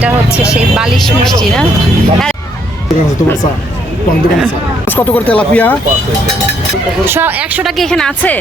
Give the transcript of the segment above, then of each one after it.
এটা হচ্ছে সেই বালিশ মিষ্টি না? কত করে তেলাপিয়া? সব একশো টাকা এখানে আছে?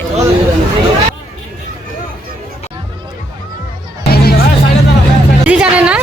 জানে না?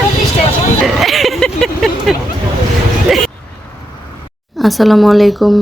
আসসালামু আলাইকুম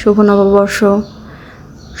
শুভ নববর্ষ।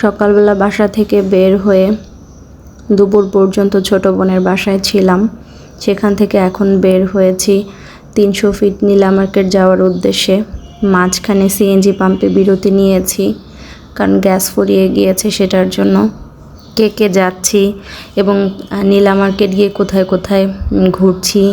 সকালবেলা বাসা থেকে বের হয়ে দুপুর পর্যন্ত ছোট বোনের বাসায় ছিলাম। সেখান থেকে এখন বের হয়েছি তিনশো ফিট নীলা মার্কেট যাওয়ার উদ্দেশ্যে। মাঝখানে সিএনজি পাম্পে বিরতি নিয়েছি, কারণ গ্যাস ফুরিয়ে গিয়েছে সেটার জন্য। কে কে যাচ্ছি এবং নীলা মার্কেট গিয়ে কোথায় কোথায় ঘুরছি,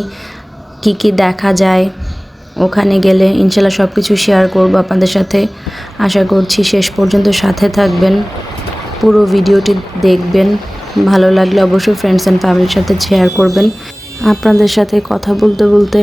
কি কি দেখা যায়, ওখানে গেলে ইনশাল্লাহ সব কিছু শেয়ার করব আপনাদের সাথে। আশা করছি শেষ পর্যন্ত সাথে থাকবেন, পুরো ভিডিওটি দেখবেন, ভালো লাগলে অবশ্যই ফ্রেন্ডস অ্যান্ড ফ্যামিলির সাথে শেয়ার করবেন। আপনাদের সাথে কথা বলতে বলতে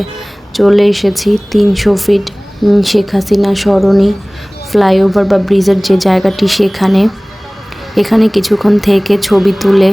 চলে এসেছি তিনশো ফিট শেখ হাসিনা সরণি ফ্লাইওভার বা ব্রিজের যে জায়গাটি সেখানে। এখানে কিছুক্ষণ থেকে ছবি তুলে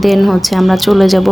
দেন হচ্ছে আমরা চলে যাব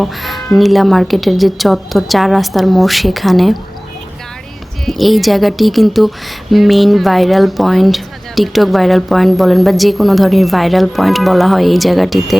নীলা মার্কেটের যে চত্বর, চার রাস্তার মোড় সেখানে। এই জায়গাটি কিন্তু main viral point TikTok viral point বলেন বা যে কোনো ধরনের ভাইরাল পয়েন্ট বলা হয় এই জায়গাটিতে।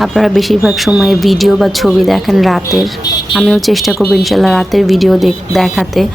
আপনারা বেশিরভাগ সময় ভিডিও বা ছবি দেখেন রাতের। আমিও চেষ্টা করব ইনশাল্লাহ রাতের ভিডিও দেখ- দেখাতে।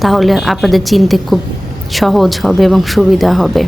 তাহলে আপনাদের চিনতে খুব সহজ হবে এবং সুবিধা হবে।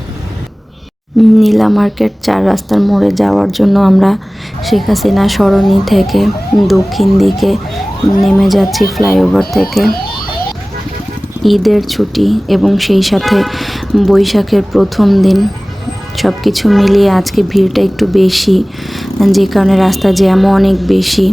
নীলা মার্কেট চার রাস্তার মোড়ে যাওয়ার জন্য আমরা শেখ হাসিনা সরণি থেকে দক্ষিণ দিকে নেমে যাচ্ছি ফ্লাইওভার থেকে। ঈদের ছুটি এবং সেই সাথে বৈশাখের প্রথম দিন। সব কিছু মিলিয়ে আজকে ভিড়টা একটু বেশি। যে কারণে রাস্তা জ্যামও অনেক বেশি।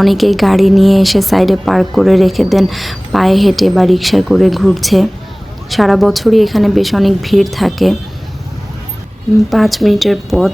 অনেকেই গাড়ি নিয়ে এসে সাইডে পার্ক করে রেখে দেন, পায়ে হেঁটে বা রিক্সায় করে ঘুরছে। সারা বছরই এখানে বেশ অনেক ভিড় থাকে। পাঁচ মিনিটের পথ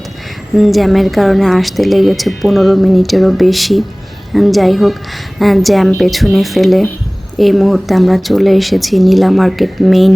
জ্যামের কারণে আসতে লেগেছে পনেরো মিনিটেরও বেশি। যাই হোক জ্যাম পেছনে ফেলে। এই মুহূর্তে আমরা চলে এসেছি নীলা মার্কেট মেইন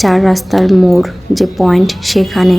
চার রাস্তার মোড় যে পয়েন্ট সেখানে।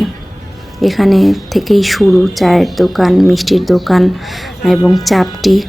এখানে থেকেই শুরু চায়ের দোকান, মিষ্টির দোকান এবং চাপটি।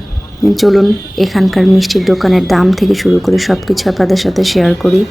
চলুন এখানকার মিষ্টির দোকানের দাম থেকে শুরু করে সব কিছু আপনাদের সাথে শেয়ার করি।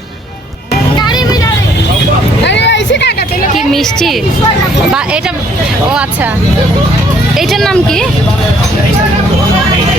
কি মিষ্টি? বা এটা, ও আচ্ছা। এটার নাম কি?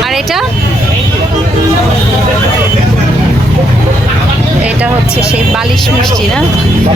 আর এটা? এটা হচ্ছে সেই বালিশ মিষ্টি না?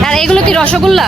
আর এগুলো কি রসগোল্লা?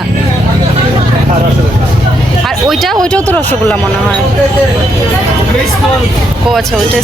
আর ওইটা, ওইটাও তো রসগোল্লা মনে হয়। ও আচ্ছা ওইটা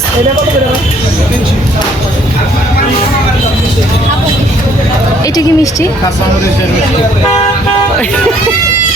এটা কি মিষ্টি?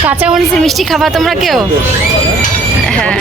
কাঁচা মরিচের মিষ্টি খাবা তোমরা কেউ? হ্যাঁ।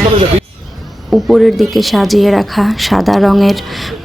উপরের দিকে সাজিয়ে রাখা সাদা রঙের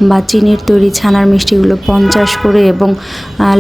বা চিনির তৈরি ছানার মিষ্টিগুলো পঞ্চাশ করে এবং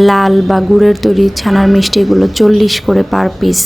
লাল বা গুড়ের তৈরি ছানার মিষ্টিগুলো চল্লিশ করে পার পিস।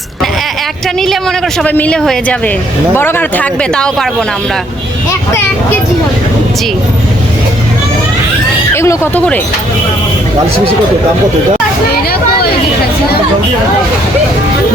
একটা নিলে মনে করো সবাই মিলে হয়ে যাবে। বড় কার থাকবে তাও পারব না আমরা। জি। এগুলো কত করে? কত? দাম কত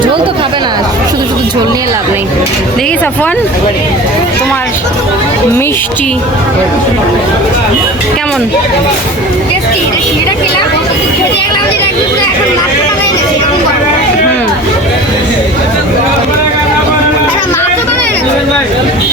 ঝোল তো খাবে না শুধু শুধু ঝোল নিয়ে লাভ নেই। দেখি সাফওয়ান তোমার মিষ্টি কেমন? গেছে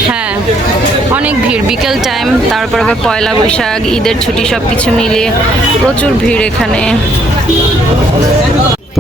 হ্যাঁ অনেক ভিড়। বিকেল টাইম তারপর আবার পয়লা বৈশাখ ঈদের ছুটি সব কিছু মিলিয়ে প্রচুর ভিড় এখানে।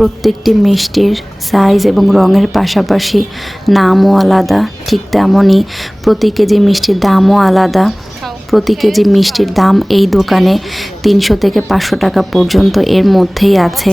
প্রত্যেকটি মিষ্টির সাইজ এবং রঙের পাশাপাশি নামও আলাদা, ঠিক তেমনই প্রতি কেজি মিষ্টির দামও আলাদা। প্রতি কেজি মিষ্টির দাম এই দোকানে তিনশো থেকে পাঁচশো টাকা পর্যন্ত এর মধ্যেই আছে।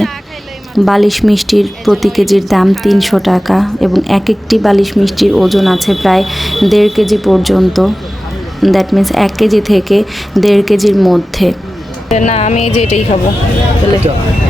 বালিশ মিষ্টির প্রতি কেজির দাম তিনশো টাকা এবং এক একটি বালিশ মিষ্টির ওজন আছে প্রায় দেড় কেজি পর্যন্ত। দ্যাট মিন্স এক কেজি থেকে দেড় কেজির মধ্যে। না আমি এই যে এটাই খাব। তাহলে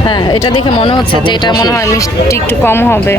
হ্যাঁ এটা দেখে মনে হচ্ছে যে এটা মনে হয় মিষ্টি একটু কম হবে।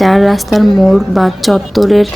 চার রাস্তার মোড় বা চত্বরের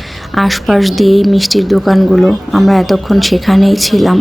আশপাশ দিয়েই মিষ্টির দোকানগুলো। আমরা এতক্ষণ সেখানেই ছিলাম।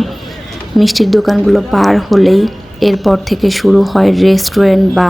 মিষ্টির দোকানগুলো পার হলেই এরপর থেকে শুরু হয় রেস্টুরেন্ট বা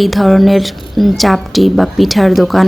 এই ধরনের চাপটি বা পিঠার দোকান।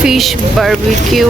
ফিশ বারবিকিউ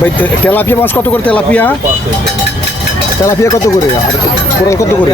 ভাই তেলাপিয়া মাছ কত করে তেলাপিয়া? তেলাপিয়া কত করে? আর কোরাল কত করে?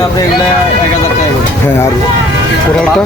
হ্যাঁ আর কোরালটা?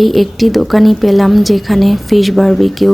এই একটি দোকানই পেলাম যেখানে ফিশ বারবিকিউ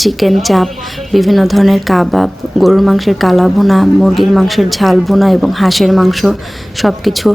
চিকেন চাপ বিভিন্ন ধরনের কাবাব গরুর মাংসের কালা ভুনা মুরগির মাংসের ঝাল ভুনা এবং হাঁসের মাংস সব কিছু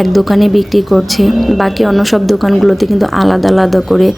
এক দোকানে বিক্রি করছে। বাকি অন্য সব দোকানগুলোতে কিন্তু আলাদা আলাদা করে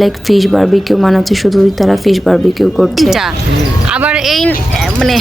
লাইক ফিশ বারবিকিউ মানে হচ্ছে শুধুই তারা ফিশ বারবিকিউ করছে। আবার এই মানে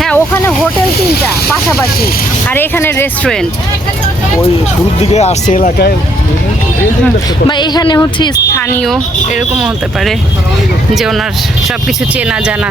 হ্যাঁ ওখানে হোটেল তিনটা পাশাপাশি আর এখানে রেস্টুরেন্ট। ওই শুরুর দিকে আসছে এলাকায়। বা এখানে হচ্ছে স্থানীয় এরকম হতে পারে যে ওনার সব কিছু চেনা জানা।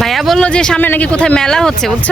ভাইয়া বলল যে সামনে নাকি কোথায় মেলা হচ্ছে বুঝছ?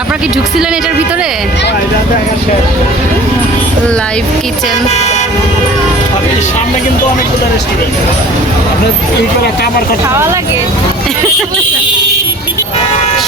আপনারা কি ঢুকছিলেন এটার ভিতরে? লাইভ কিচেন সামনে কিন্তু অনেকগুলো রেস্টুরেন্ট খাওয়া লাগে।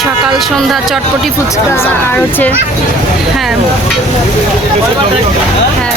সকাল সন্ধ্যা চটপটি ফুচকা আর হচ্ছে হ্যাঁ। হ্যাঁ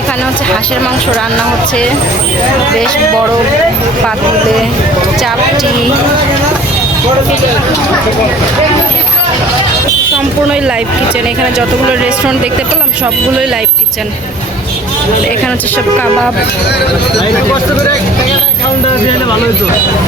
এখানে হচ্ছে হাঁসের মাংস রান্না হচ্ছে। বেশ বড় পাতিলে চাপটি। সম্পূর্ণই লাইভ কিচেন এখানে যতগুলো রেস্টুরেন্ট দেখতে পেলাম সবগুলোই লাইভ কিচেন এখানে হচ্ছে সব কাবাব।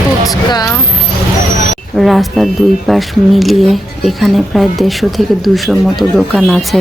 ফুচকা। রাস্তার দুই পাশ মিলিয়ে এখানে প্রায় দেড়শো থেকে দুশো মতো দোকান আছে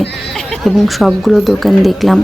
এবং সবগুলো দোকান দেখলাম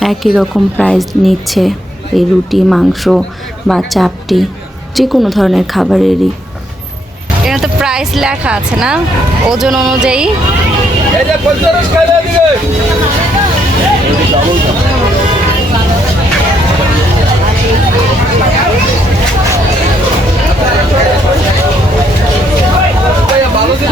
একই রকম প্রাইস নিচ্ছে। এই রুটি মাংস বা চাপটি যে কোনো ধরনের খাবারেরই। এখানে তো প্রাইস লেখা আছে না? ওজন অনুযায়ী।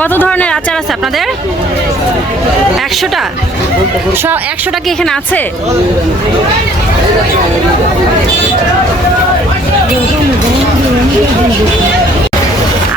কত ধরনের আচার আছে আপনাদের? একশোটা? সব একশোটা কি এখানে আছে?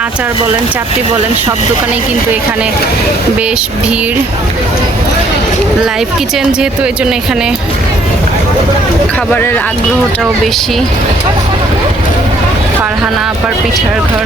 আচার বলেন চাপটি বলেন, সব দোকানেই কিন্তু এখানে বেশ ভিড়। লাইভ কিচেন যেহেতু এই জন্য এখানে খাবারের আগ্রহটাও বেশি। ফারহানা আপার পিঠার ঘর।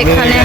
এখানে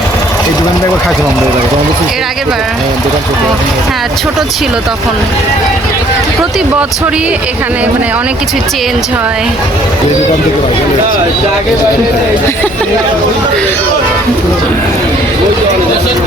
এই দোকানটা একবার খাইছিলাম আমরা এর আগে। এর আগের বার হ্যাঁ, ছোট। ও, হ্যাঁ ছোট ছিল তখন। প্রতি বছরই এখানে মানে অনেক কিছু চেঞ্জ হয়।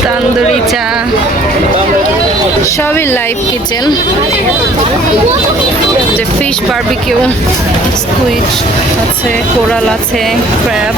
তান্দুরি চা সবই লাইভ কিচেন যে ফিশ বারবিকিউ স্কুইচ আছে কোরাল আছে ক্র্যাব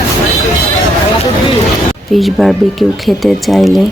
ফিশ বারবিকিউ খেতে চাইলে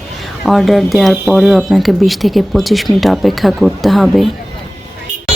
অর্ডার দেওয়ার পরেও আপনাকে বিশ থেকে পঁচিশ মিনিট অপেক্ষা করতে হবে।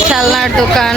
খেলনার দোকান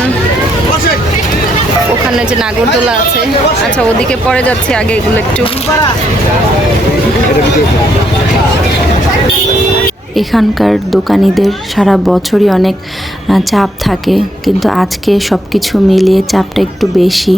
ওখানে যে নাগরদোলা আছে। আচ্ছা ওদিকে পরে যাচ্ছি আগে এগুলো একটু। এখানকার দোকানিদের সারা বছরই অনেক চাপ থাকে। কিন্তু আজকে সব কিছু মিলিয়ে চাপটা একটু বেশি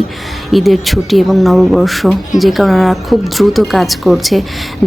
ঈদের ছুটি এবং নববর্ষ যে কারণে ওরা খুব দ্রুত কাজ করছে।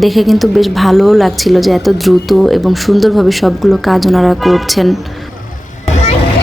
দেখে কিন্তু বেশ ভালোও লাগছিল যে এত দ্রুত এবং সুন্দরভাবে সবগুলো কাজ ওনারা করছেন।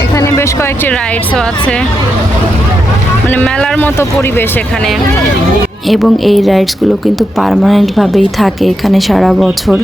এখানে বেশ কয়েকটি রাইডসও আছে। মানে মেলার মতো পরিবেশ এখানে। এবং এই রাইডসগুলো কিন্তু পারমানেন্টভাবেই থাকে এখানে সারা বছর।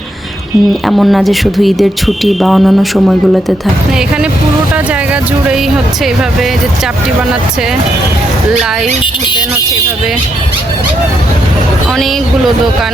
এমন না যে শুধু ঈদের ছুটি বা অন্যান্য সময়গুলোতে থাকে। এখানে পুরোটা জায়গা জুড়েই হচ্ছে এভাবে যে চাপটি বানাচ্ছে লাইভ হচ্ছে এভাবে অনেকগুলো দোকান।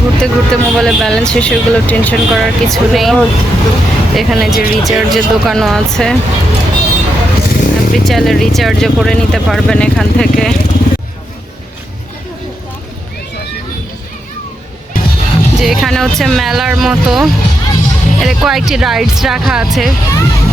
ঘুরতে ঘুরতে মোবাইলে ব্যালেন্স এগুলো টেনশন করার কিছু নেই। এখানে যে রিচার্জের দোকানও আছে। আপনি চাইলে রিচার্জও করে নিতে পারবেন এখান থেকে। যে এখানে হচ্ছে মেলার মতো। এর কয়েকটি রাইডস রাখা আছে।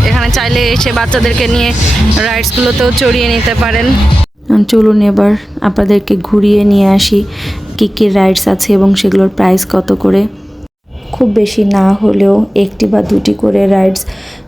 এখানে চাইলে এসে বাচ্চাদেরকে নিয়ে রাইডসগুলোতেও চড়িয়ে নিতে পারেন। চলুন এবার আপনাদেরকে ঘুরিয়ে নিয়ে আসি কী কী রাইডস আছে এবং সেগুলোর প্রাইস কত করে। খুব বেশি না হলেও একটি বা দুটি করে রাইডস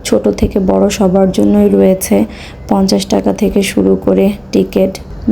ছোট থেকে বড় সবার জন্যই রয়েছে। পঞ্চাশ টাকা থেকে শুরু করে টিকিট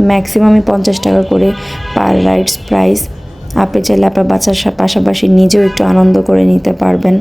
ম্যাক্সিমামই পঞ্চাশ টাকা করে পার রাইডস প্রাইস আপনি চাইলে আপনার বাচ্চার পাশাপাশি নিজেও একটু আনন্দ করে নিতে পারবেন।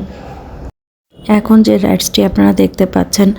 এখন যে রাইডসটি আপনারা দেখতে পাচ্ছেন,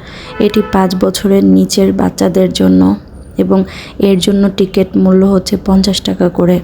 এটি পাঁচ বছরের নিচের বাচ্চাদের জন্য এবং এর জন্য টিকিট মূল্য হচ্ছে পঞ্চাশ টাকা করে।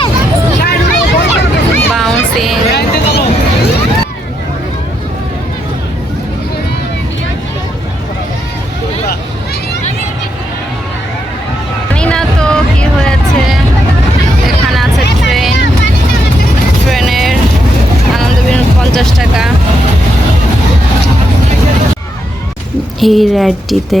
এই রাইডটিতে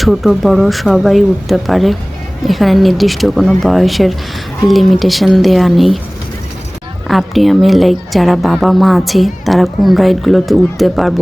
ছোট, বড় সবাই উঠতে পারে। এখানে নির্দিষ্ট কোনো বয়সের লিমিটেশন দেয়া নেই। আপনি, আমি লাইক যারা বাবা মা আছে, তারা কোন রাইডগুলোতে উঠতে পারব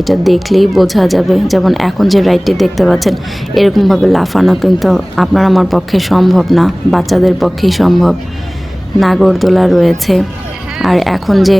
এটা দেখলেই বোঝা যাবে। যেমন এখন যে রাইডটি দেখতে পাচ্ছেন, এরকমভাবে লাফানো কিন্তু আপনার, আমার পক্ষে সম্ভব না, বাচ্চাদের পক্ষেই সম্ভব। নাগরদোলা রয়েছে। আর এখন যে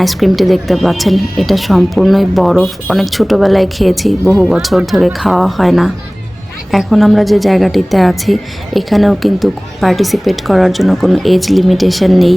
আইসক্রিমটি দেখতে পাচ্ছেন, এটা সম্পূর্ণই বরফ। অনেক ছোটোবেলায় খেয়েছি, বহু বছর ধরে খাওয়া হয় না। এখন আমরা যে জায়গাটিতে আছি, এখানেও কিন্তু পার্টিসিপেট করার জন্য কোনো এজ লিমিটেশন নেই।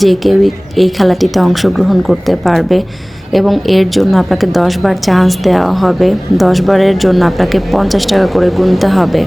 যে কেউই এই খেলাটিতে অংশগ্রহণ করতে পারবে এবং এর জন্য আপনাকে দশ বার চান্স দেওয়া হবে। দশ বারের জন্য আপনাকে পঞ্চাশ টাকা করে গুনতে হবে।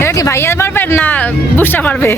এটা কি ভাইয়া পারবে না বুসটা পারবে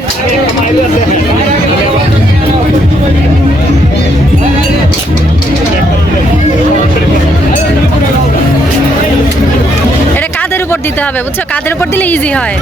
এটা কাদের উপর দিতে হবে? বুঝছ? কাদের উপর দিলে ইজি হয়।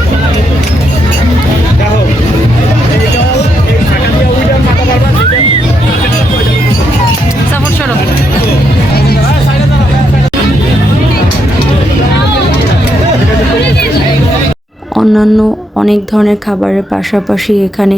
অন্যান্য অনেক ধরনের খাবারের পাশাপাশি এখানে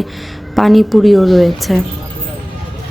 পানিপুরিও রয়েছে।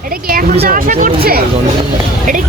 এটা কি এখন করছে? এটা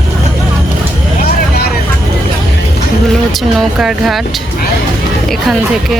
এগুলো হচ্ছে নৌকার ঘাট। এখান থেকে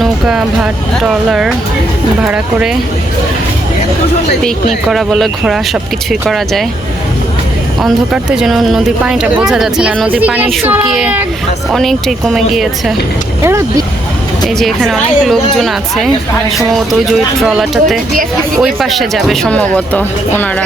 নৌকা ভাট ট্রলার ভাড়া করে পিকনিক করা বলে, ঘোরা সব কিছুই করা যায়। অন্ধকার তো যেন নদীর পানিটা বোঝা যাচ্ছে না, নদীর পানি শুকিয়ে অনেকটাই কমে গিয়েছে। এই যে এখানে অনেক লোকজন আছে সম্ভবত ওই যে ওই ট্রলারটাতে ওই পাশে যাবে সম্ভবত ওনারা।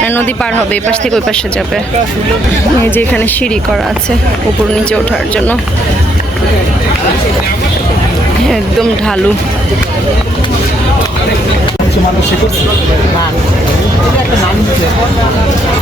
মানে নদী পার হবে, এই পাশ থেকে ওই পাশে যাবে। এই যে এখানে সিঁড়ি করা আছে উপর নিচে ওঠার জন্য। একদম ঢালু।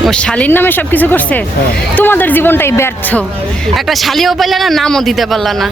ও শালির নামে সব কিছু করছে তোমাদের জীবনটাই ব্যর্থ। একটা শালিও পাইলে না নামও দিতে পারলা না।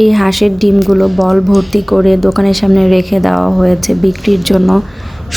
এই হাঁসের ডিমগুলো বল ভর্তি করে দোকানের সামনে রেখে দেওয়া হয়েছে বিক্রির জন্য।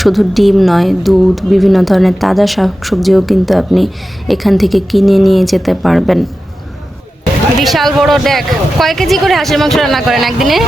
শুধু ডিম নয় দুধ বিভিন্ন ধরনের তাজা শাকসবজিও কিন্তু আপনি এখান থেকে কিনে নিয়ে যেতে পারবেন। বিশাল বড় ডেক কয় কেজি করে হাঁসের মাংস রান্না করেন একদিনে?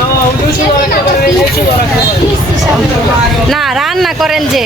না, রান্না করেন যে।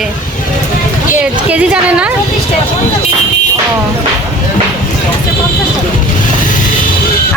কেজি জানে না।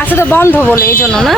আচ্ছা তো বন্ধ বলে, এই জন্য না?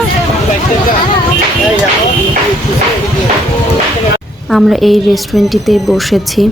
আমরা এই রেস্টুরেন্টটিতে বসেছি।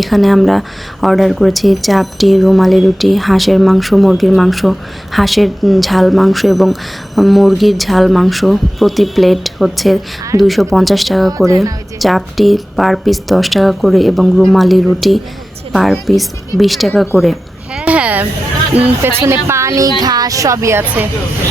এখানে আমরা অর্ডার করেছি চাপটি রুমালি রুটি হাঁসের মাংস মুরগির মাংস হাঁসের ঝাল মাংস এবং মুরগির ঝাল মাংস। প্রতি প্লেট হচ্ছে দুইশো পঞ্চাশ টাকা করে। চাপটি পার পিস দশ টাকা করে এবং রুমালি রুটি পার পিস বিশ টাকা করে। হ্যাঁ হ্যাঁ পেছনে পানি ঘাস সবই আছে।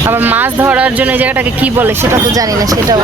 আবার মাছ ধরার জন্য এই জায়গাটাকে কি বলে সেটা তো জানি না সেটাও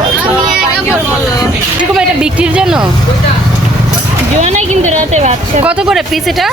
এরকম এটা বিক্রির জন্য? জোয়ানা কিন্তু রাতে ভাত কত করে পিস এটা?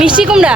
মিষ্টি কুমড়া?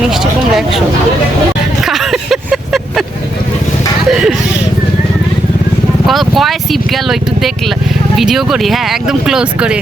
মিষ্টি কুমড়া একশো। কয় সিপ গেল একটু দেখলাম ভিডিও করি হ্যাঁ একদম ক্লোজ করে।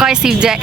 কয় সিপ যায়?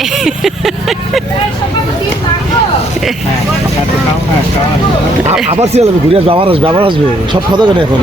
আবার সিরিয়াল ঘুরে আসবে আবার আসবে আবার আসবে। সব কথা কেন এখন?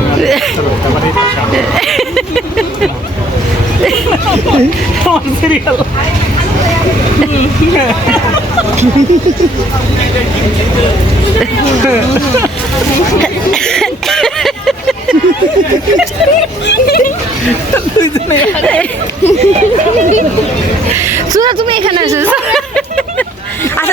সুরা তুমি এখানে আসো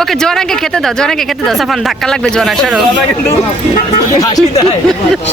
ওকে জোয়ানাকে খেতে দাও জোয়ানাকে খেতে দাও। সাফান ধাক্কা লাগবে জোয়ানা সরো।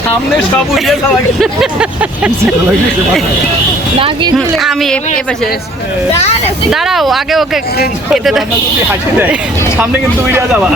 সামনে সব উড়িয়ে আমি এ- এ পাশে দাঁড়াও আগে ওকে খেতে দাও। সামনে কিন্তু উড়িয়ে যাওয়া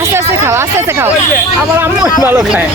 আস্তে আস্তে খাও আস্তে আস্তে খাও। আমার আম্মু ভালো খায়।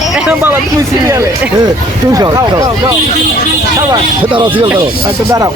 বাবা তুমি সিরিয়ালে তুমি খাও খাও খাও। দাঁড়াও সিরিয়াল দাঁড়াও। আচ্ছা দাঁড়াও।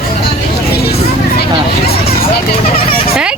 এই,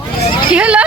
কি হলো?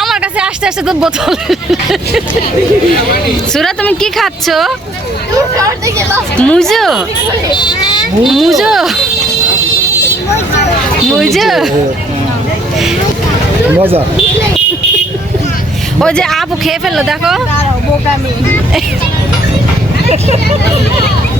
আমার কাছে আসতে আসতে তো বোতল। সুরা তুমি কি খাচ্ছ? মুজো। মুজো। মুজো। মজা। ওই যে আপু খেয়ে ফেলল দেখো।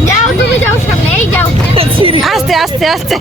যাও তুমি যাও সামনে এই যাও। আস্তে আস্তে আস্তে।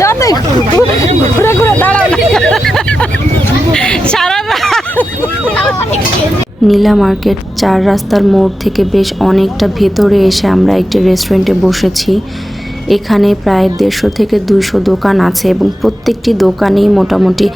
যতই ঘুরে ঘুরে দাঁড়াও সারা রাত নীলা মার্কেট চার রাস্তার মোড় থেকে বেশ অনেকটা ভেতরে এসে আমরা একটি রেস্টুরেন্টে বসেছি। এখানে প্রায় দেড়শো থেকে দুইশো দোকান আছে এবং প্রত্যেকটি দোকানেই মোটামুটি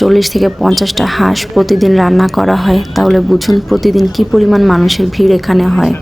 চল্লিশ থেকে পঞ্চাশটা হাঁস প্রতিদিন রান্না করা হয়। তাহলে বুঝুন প্রতিদিন কি পরিমাণ মানুষের ভিড় এখানে হয়।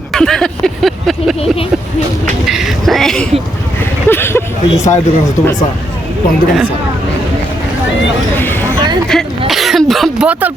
বোতল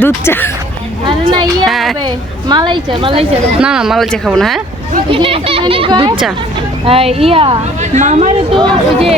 দুধ চা। না ইয়া হ্যাঁ। মালাই চা না না খাব না হ্যাঁ? দুধ চা। ইয়া মামার তো ওই যে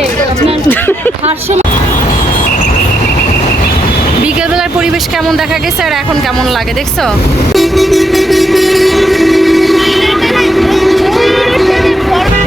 বিকেলবেলার পরিবেশ কেমন দেখা গেছে আর এখন কেমন লাগে দেখছ?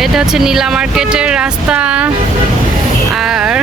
এটা হচ্ছে নীলা মার্কেটের রাস্তা। আর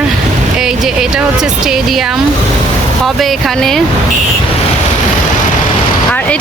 এই যে এটা হচ্ছে স্টেডিয়াম। হবে এখানে।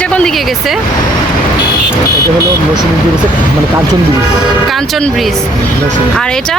এটা কোন দিকে গেছে? এটা হলো নসুন ব্রিজ মানে কাঞ্চন ব্রিজ। কাঞ্চন ব্রিজ। আর এটা?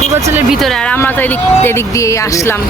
পূর্বাচলের ভিতরে। আর আমরা তো এদিক এদিক দিয়েই আসলাম।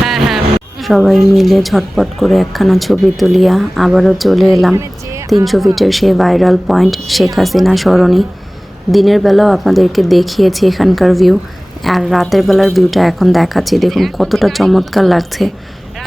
হ্যাঁ হ্যাঁ। সবাই মিলে ঝটপট করে একখানা ছবি তুলিয়া আবারও চলে এলাম। তিনশো ফিটের সেই ভাইরাল পয়েন্ট শেখ হাসিনা সরণি। দিনের বেলাও আপনাদেরকে দেখিয়েছি এখানকার ভিউ আর রাতের বেলার ভিউটা এখন দেখাচ্ছি। দেখুন কতটা চমৎকার লাগছে।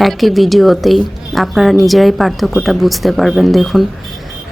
একই ভিডিওতেই আপনারা নিজেরাই পার্থক্যটা বুঝতে পারবেন। দেখুন,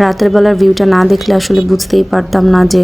রাতের বেলার ভিউটা না দেখলে আসলে বুঝতেই পারতাম না যে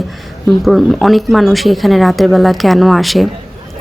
অনেক মানুষই এখানে রাতের বেলা কেন আসে?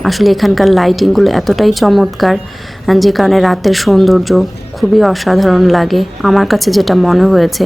আসলে এখানকার লাইটিংগুলো এতটাই চমৎকার, যে কারণে রাতের সৌন্দর্য খুবই অসাধারণ লাগে। আমার কাছে যেটা মনে হয়েছে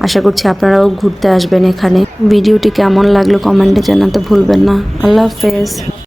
আশা করছি আপনারাও ঘুরতে আসবেন এখানে। ভিডিওটি কেমন লাগল কমেন্টে জানাতে ভুলবেন না। আল্লাহ হাফেজ।